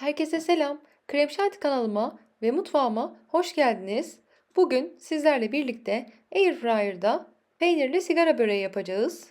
Herkese selam. Krem Şanti kanalıma ve mutfağıma hoş geldiniz. Bugün sizlerle birlikte Airfryer'da peynirli sigara böreği yapacağız.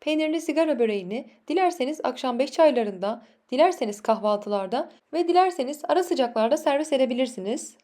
Peynirli sigara böreğini dilerseniz akşam 5 çaylarında, dilerseniz kahvaltılarda ve dilerseniz ara sıcaklarda servis edebilirsiniz.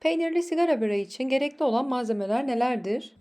Peynirli sigara böreği için gerekli olan malzemeler nelerdir?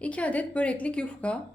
2 adet böreklik yufka,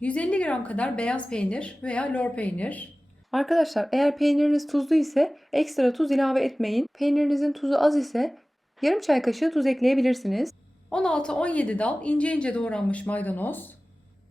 150 gram kadar beyaz peynir veya lor peynir, Arkadaşlar eğer peyniriniz tuzlu ise ekstra tuz ilave etmeyin. Peynirinizin tuzu az ise yarım çay kaşığı tuz ekleyebilirsiniz. 16-17 dal ince ince doğranmış maydanoz.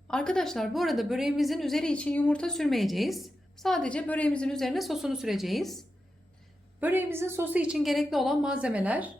Arkadaşlar bu arada böreğimizin üzeri için yumurta sürmeyeceğiz. Sadece böreğimizin üzerine sosunu süreceğiz. Böreğimizin sosu için gerekli olan malzemeler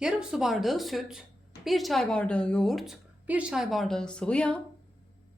yarım su bardağı süt, 1 çay bardağı yoğurt, 1 çay bardağı sıvı yağ.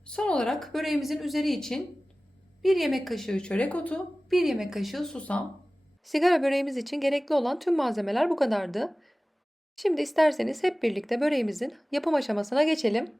Son olarak böreğimizin üzeri için 1 yemek kaşığı çörek otu, 1 yemek kaşığı susam. Sigara böreğimiz için gerekli olan tüm malzemeler bu kadardı. Şimdi isterseniz hep birlikte böreğimizin yapım aşamasına geçelim.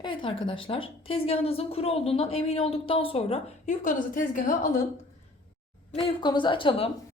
Evet arkadaşlar, tezgahınızın kuru olduğundan emin olduktan sonra yufkanızı tezgaha alın ve yufkamızı açalım.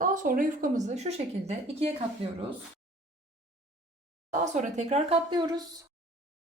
Daha sonra yufkamızı şu şekilde ikiye katlıyoruz. Daha sonra tekrar katlıyoruz.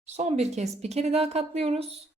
Son bir kez bir kere daha katlıyoruz.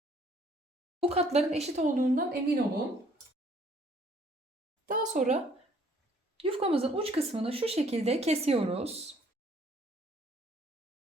Bu katların eşit olduğundan emin olun. Daha sonra yufkamızın uç kısmını şu şekilde kesiyoruz.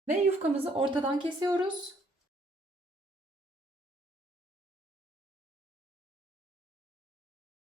Ve yufkamızı ortadan kesiyoruz.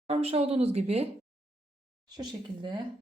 Görmüş olduğunuz gibi şu şekilde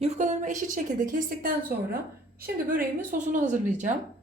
yufkalarımı eşit şekilde kestikten sonra şimdi böreğimin sosunu hazırlayacağım.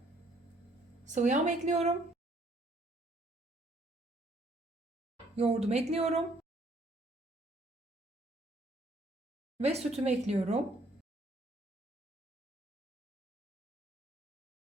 Sıvı yağ ekliyorum. Yoğurdumu ekliyorum. Ve sütümü ekliyorum.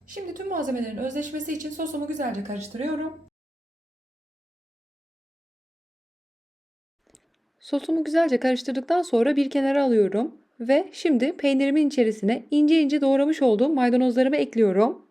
Şimdi tüm malzemelerin özleşmesi için sosumu güzelce karıştırıyorum. Sosumu güzelce karıştırdıktan sonra bir kenara alıyorum ve şimdi peynirimin içerisine ince ince doğramış olduğum maydanozlarımı ekliyorum.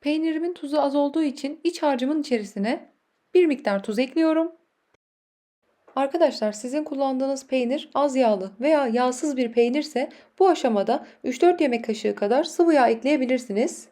Peynirimin tuzu az olduğu için iç harcımın içerisine bir miktar tuz ekliyorum. Arkadaşlar sizin kullandığınız peynir az yağlı veya yağsız bir peynirse bu aşamada 3-4 yemek kaşığı kadar sıvı yağ ekleyebilirsiniz.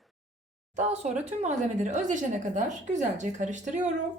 Daha sonra tüm malzemeleri özleşene kadar güzelce karıştırıyorum.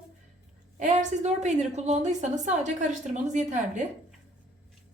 Eğer siz lor peyniri kullandıysanız sadece karıştırmanız yeterli.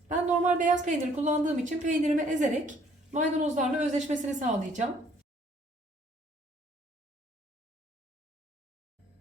Ben normal beyaz peynir kullandığım için peynirimi ezerek maydanozlarla özleşmesini sağlayacağım.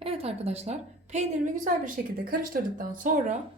Evet arkadaşlar, peynirimi güzel bir şekilde karıştırdıktan sonra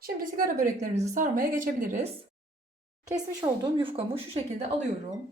şimdi sigara böreklerimizi sarmaya geçebiliriz. Kesmiş olduğum yufkamı şu şekilde alıyorum.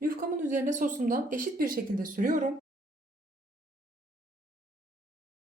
Yufkamın üzerine sosumdan eşit bir şekilde sürüyorum.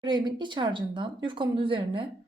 Böreğimin iç harcından yufkamın üzerine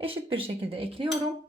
eşit bir şekilde ekliyorum.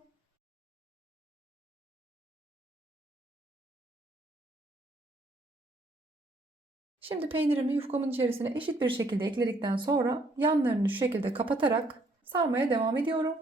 Şimdi peynirimi yufkamın içerisine eşit bir şekilde ekledikten sonra yanlarını şu şekilde kapatarak sarmaya devam ediyorum.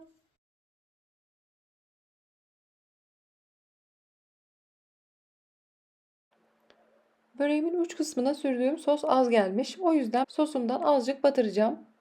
Böreğimin uç kısmına sürdüğüm sos az gelmiş. O yüzden sosumdan azıcık batıracağım.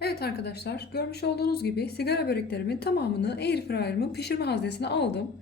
Evet arkadaşlar, görmüş olduğunuz gibi sigara böreklerimin tamamını airfryer'ımın pişirme haznesine aldım.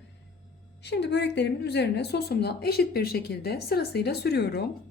Şimdi böreklerimin üzerine sosumdan eşit bir şekilde sırasıyla sürüyorum.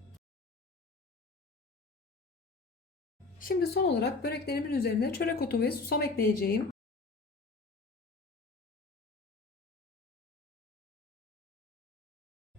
Şimdi son olarak böreklerimin üzerine çörek otu ve susam ekleyeceğim.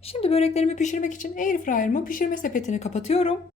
Şimdi böreklerimi pişirmek için airfryer'ımın pişirme sepetini kapatıyorum.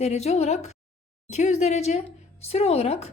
Derece olarak 200 derece, süre olarak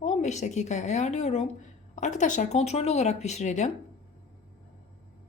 15 dakikaya ayarlıyorum. Arkadaşlar kontrollü olarak pişirelim.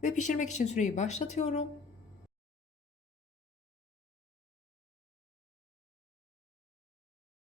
Ve pişirmek için süreyi başlatıyorum.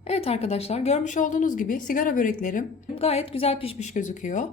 Evet arkadaşlar görmüş olduğunuz gibi sigara böreklerim gayet güzel pişmiş gözüküyor.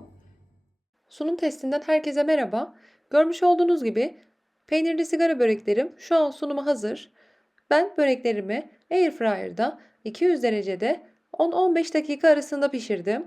Sunum testinden herkese merhaba. Görmüş olduğunuz gibi peynirli sigara böreklerim şu an sunuma hazır. Ben böreklerimi Airfryer'da 200 derecede 10-15 dakika arasında pişirdim.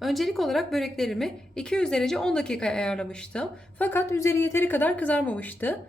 Öncelik olarak böreklerimi 200 derece 10 dakika ayarlamıştım. Fakat üzeri yeteri kadar kızarmamıştı.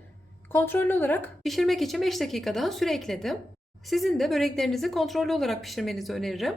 Kontrollü olarak pişirmek için 5 dakika daha süre ekledim. Sizin de böreklerinizi kontrollü olarak pişirmenizi öneririm.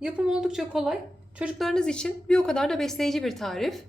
Yapım oldukça kolay. Çocuklarınız için bir o kadar da besleyici bir tarif.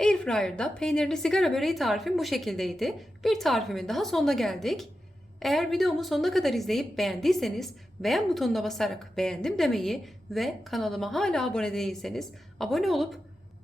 Airfryer'da peynirli sigara böreği tarifim bu şekildeydi. Bir tarifimin daha sonuna geldik. Eğer videomu sonuna kadar izleyip beğendiyseniz beğen butonuna basarak beğendim demeyi ve kanalıma hala abone değilseniz abone olup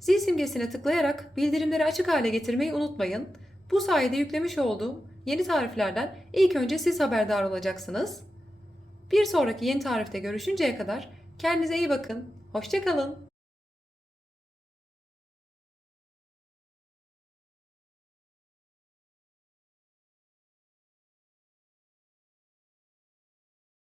zil simgesine tıklayarak bildirimleri açık hale getirmeyi unutmayın. Bu sayede yüklemiş olduğum yeni tariflerden ilk önce siz haberdar olacaksınız. Bir sonraki yeni tarifte görüşünceye kadar kendinize iyi bakın. Hoşçakalın.